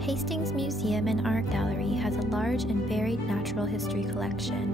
Hastings Museum and Art Gallery has a large and varied natural history collection.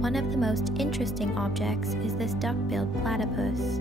One of the most interesting objects is this duck-billed platypus.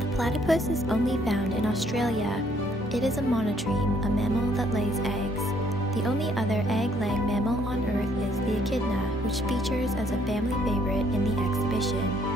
The platypus is only found in Australia. It is a monotreme, a mammal that lays eggs. The only other egg-laying mammal on Earth is the echidna, which features as a family favorite in the exhibition.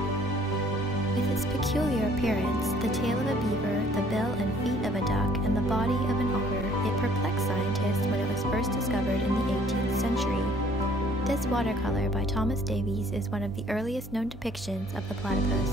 With its peculiar appearance, the tail of a beaver, the bill and feet of a duck, and the body of an otter, it perplexed scientists when it was first discovered in the 18th century. This watercolor by Thomas Davies is one of the earliest known depictions of the platypus.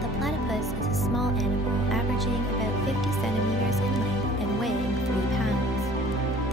The platypus is a small animal averaging about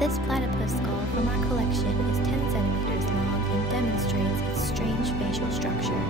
This platypus skull from our collection is 10 centimeters long and demonstrates its strange facial structure.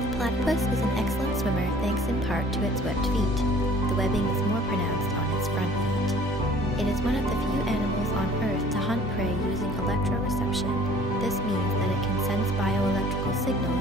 The platypus is an excellent swimmer thanks in part to its webbed feet. The webbing is more pronounced on its front feet. It is one of the few animals on Earth to hunt prey using electroreception. This means that it can sense bioelectrical signals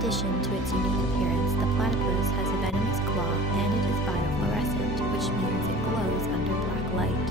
addition to its unique appearance, the platypus has a venomous claw and it is biofluorescent, which means it glows under black light.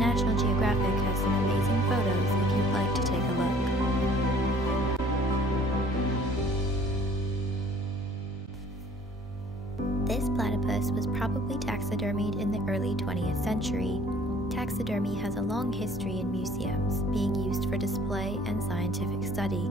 National Geographic has some amazing photos if you'd like to take a look. This platypus was probably taxidermied in the early 20th century. Taxidermy has a long history in museums, being used for display and scientific study.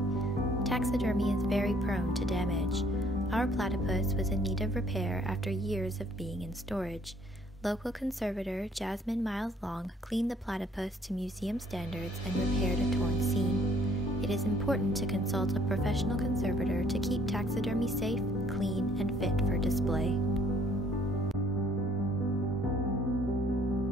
Taxidermy is very prone to damage. Our platypus was in need of repair after years of being in storage. Local conservator Jasmine Miles Long cleaned the platypus to museum standards and repaired a torn seam. It is important to consult a professional conservator to keep taxidermy safe, clean, and fit for display.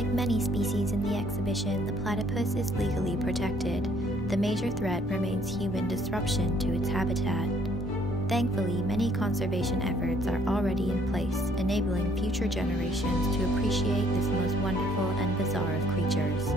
Like many species in the exhibition, the platypus is legally protected. The major threat remains human disruption to its habitat. Thankfully, many conservation efforts are already in place, enabling future generations to appreciate this most wonderful and bizarre of creatures.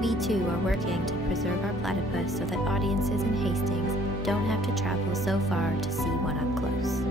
We too are working to preserve our platypus so that audiences in Hastings don't have to travel so far to see one up close.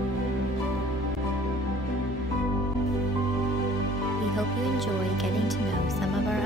enjoy getting to know some of our